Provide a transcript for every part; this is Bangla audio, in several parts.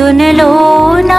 సునలోనా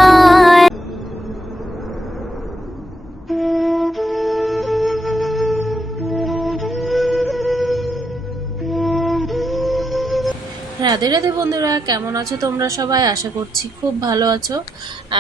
রাধে রাধে বন্ধুরা, কেমন আছো তোমরা সবাই? আশা করছি খুব ভালো আছো।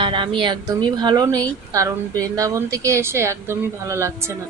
আর আমি একদমই ভালো নেই, কারণ বৃন্দাবন থেকে এসে একদমই ভালো লাগছে না।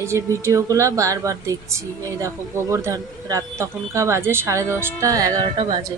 এই যে ভিডিওগুলো বারবার দেখছি, এই দেখো গোবর্ধন, রাত তখনকার বাজে সাড়ে দশটা, এগারোটা বাজে।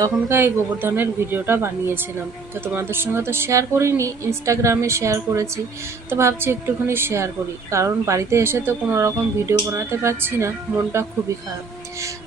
তখনকার এই গোবর্ধনের ভিডিওটা বানিয়েছিলাম। তো তোমাদের সঙ্গে তো শেয়ার করিনি ইনস্টাগ্রামে শেয়ার করেছি, তো ভাবছি একটুখানি শেয়ার করি। কারণ বাড়িতে এসে তো কোনো রকম ভিডিও বানাতে পারছি না, মনটা খুবই খারাপ।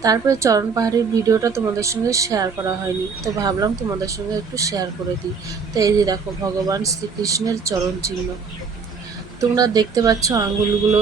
তারপরে চরণ পাহাড়ির ভিডিওটা তোমাদের সঙ্গে শেয়ার করা হয়নি। তো ভাবলাম তোমাদের সঙ্গে একটু শেয়ার করে দিই। তো এই যে দেখো, ভগবান শ্রীকৃষ্ণের চরণ চিহ্ন। তোমরা দেখতে পাচ্ছ আঙ্গুলগুলো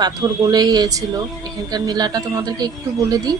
পাথর গলে গিয়েছিল। এখানকার নীলাটা তোমাদেরকে একটু বলে দিই।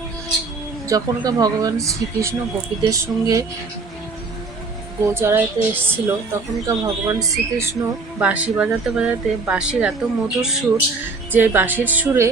যখনকার ভগবান শ্রীকৃষ্ণ গোপীদের সঙ্গে গোচরাইতে এসেছিল, তখনকার ভগবান শ্রীকৃষ্ণ বাঁশি বাজাতে বাজাতে বাঁশির এত মধুর সুর যে বাঁশির সুরে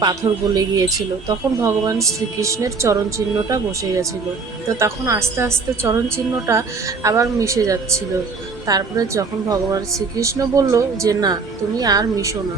পাথর গলে গিয়েছিল। তখন ভগবান শ্রীকৃষ্ণের চরণ চিহ্নটা বসে গেছিল। তো তখন আস্তে আস্তে চরণ চিহ্নটা আবার মিশে যাচ্ছিল। তারপরে যখন ভগবান শ্রীকৃষ্ণ বলল যে, না, তুমি আর মিশো না।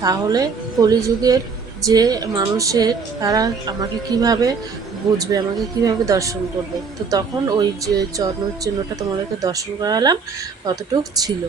তাহলে কলিযুগের যে মানুষের তারা আমাকে কীভাবে বুঝবে, আমাকে কীভাবে দর্শন করবে? তো তখন ওই যে চরণ চিহ্নটা তোমাদেরকে দর্শন করালাম, ততটুক ছিল।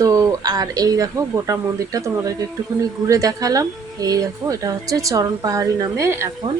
তো আর এই দেখো, গোটা মন্দিরটা তোমাদেরকে একটুখানি ঘুরে দেখালাম। এই দেখো, এটা হচ্ছে চরণ পাহাড়ি নামে এখন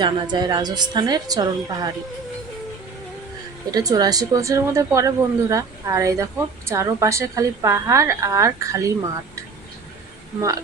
জানা যায় রাজস্থানের চরণ পাহাড়ি। এটা চৌরাশি কোষের মধ্যে পড়ে বন্ধুরা। আর এই দেখো, চারোপাশে খালি পাহাড় আর খালি মাঠ।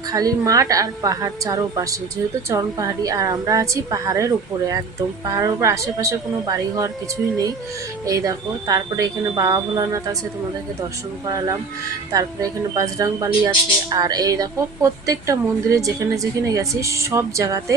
খালি মাঠ আর পাহাড় চারোপাশে যেহেতু চরণ পাহাড়ি, আর আমরা আছি পাহাড়ের উপরে একদম। পাহাড়ের উপর আশেপাশে কোনো বাড়ি ঘর কিছুই নেই। এই দেখো, তারপরে এখানে বাবা ভোলানাথ আছে, তোমাদেরকে দর্শন করালাম। তারপরে এখানে বাজরাং বালি আছে, আর এই দেখো, প্রত্যেকটা মন্দিরে যেখানে যেখানে গেছি, সব জায়গাতে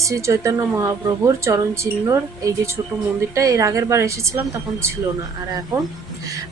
শ্রী চৈতন্য মহাপ্রভুর চরণ চিহ্নর এই যে ছোট মন্দিরটা, এর আগের বার এসেছিলাম, তখন ছিল না। আর এখন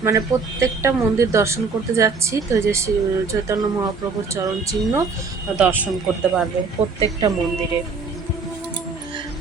মানে প্রত্যেকটা মন্দির দর্শন করতে যাচ্ছি, তো যে চৈতন্য মহাপ্রভুর চরণ চিহ্ন দর্শন করতে পারবে প্রত্যেকটা মন্দিরে।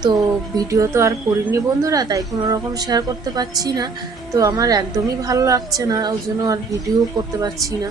তো ভিডিও তো আর করিনি বন্ধুরা, তাই কোনো রকম শেয়ার করতে পারছি না। তো আমার একদমই ভালো লাগছে না, ওই জন্য আর ভিডিও করতে পারছি না।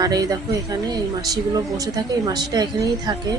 আর এই দেখো এখানে এই মাসিগুলো বসে থাকে, এই মাসিটা এখানেই থাকে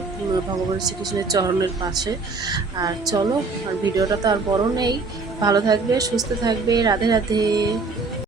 ভগবান শ্রীকৃষ্ণের চরণের পাশে। আর চলো, আর ভিডিওটা তো আর বড় নেই। ভালো থাকবে, সুস্থ থাকবে, রাধে রাধে।